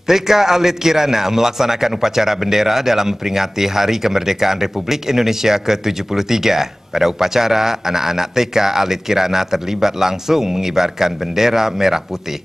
TK Alit Kirana melaksanakan upacara bendera dalam memperingati Hari Kemerdekaan Republik Indonesia ke-73. Pada upacara, anak-anak TK Alit Kirana terlibat langsung mengibarkan bendera merah putih.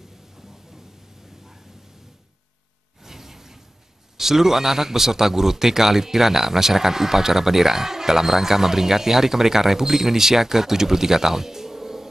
Seluruh anak-anak beserta guru TK Alit Kirana melaksanakan upacara bendera dalam rangka memperingati Hari Kemerdekaan Republik Indonesia ke-73 tahun.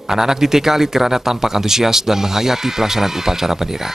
Anak-anak di TK Alit Kirana tampak antusias dan menghayati pelaksanaan upacara bendera.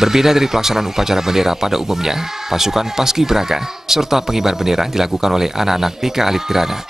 Berbeda dari pelaksanaan upacara bendera pada umumnya, pasukan Paski Braka serta pengibar bendera dilakukan oleh anak-anak TK Alit Kirana.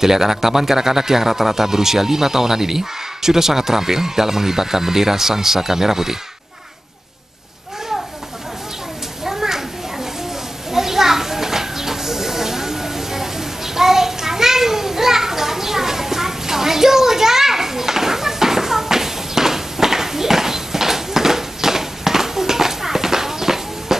Dilihat anak taman kanak-kanak yang rata-rata berusia lima tahunan ini sudah sangat terampil dalam mengibarkan bendera Sang Saka Merah Putih.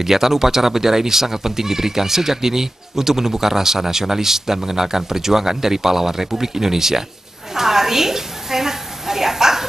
Kegiatan upacara bendera ini sangat penting diberikan sejak dini untuk menumbuhkan rasa nasionalis dan mengenalkan perjuangan dari pahlawan Republik Indonesia. Hari, hari apa?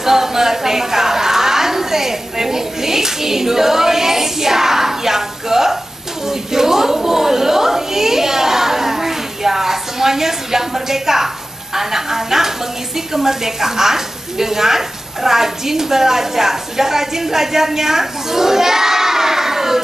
Kemerdekaan Republik Indonesia yang ke 73. Ya, semuanya sudah merdeka. Anak-anak mengisi kemerdekaan dengan rajin belajar. Sudah rajin belajarnya? Sudah.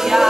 Ya,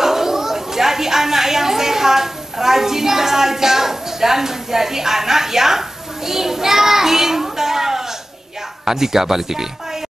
menjadi anak yang sehat, rajin belajar, dan menjadi anak yang pintar. Ya. Andika Bali TV.